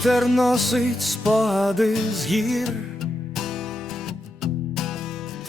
Вітер носить спогади з гір,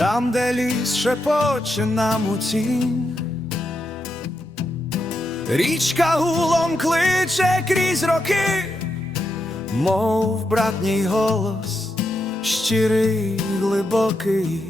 там, де ліс шепоче нам у тінь. Річка гулом кличе крізь роки, мов братній голос, щирий, глибокий.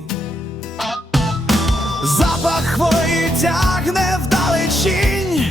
Запах хвої тягне вдалечінь.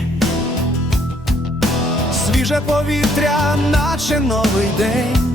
Свіже повітря, наче новий день.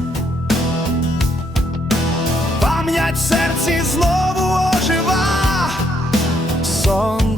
Пам'ять серці знову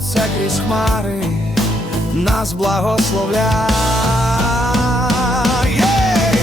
сонце крізь хмари нас благословляє.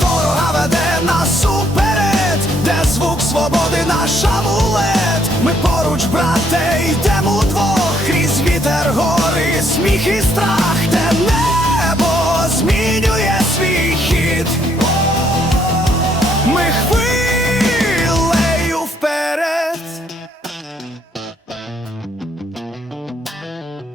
Дорога веде нас уперед, де звук свободи наш амулет. Ми поруч, брате, йдемо удвох крізь вітер гори, сміх і страх,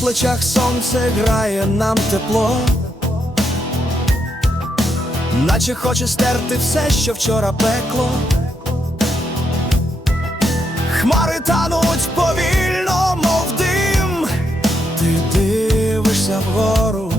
плечах сонце грає нам тепло, наче хоче стерти все, що вчора пекло. Хмари тануть повільно, мов дим. Ти дивишся вгору,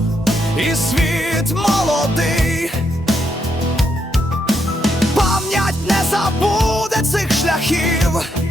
і світ молодий. Пам'ять не забуде цих шляхів.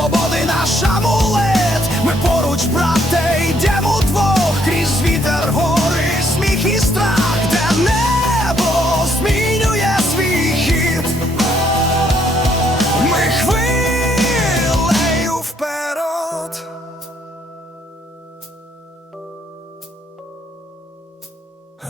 Свободи наш амулет. Ми поруч, брате, йдемо двох крізь вітер гори,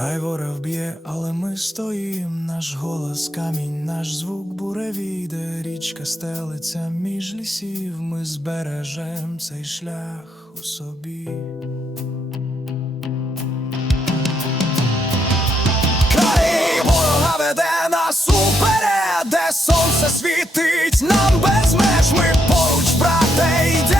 Хай ворог б'є, але ми стоїм, наш голос камінь, наш звук буревій, де річка стелиться між лісів, ми збережем цей шлях у собі.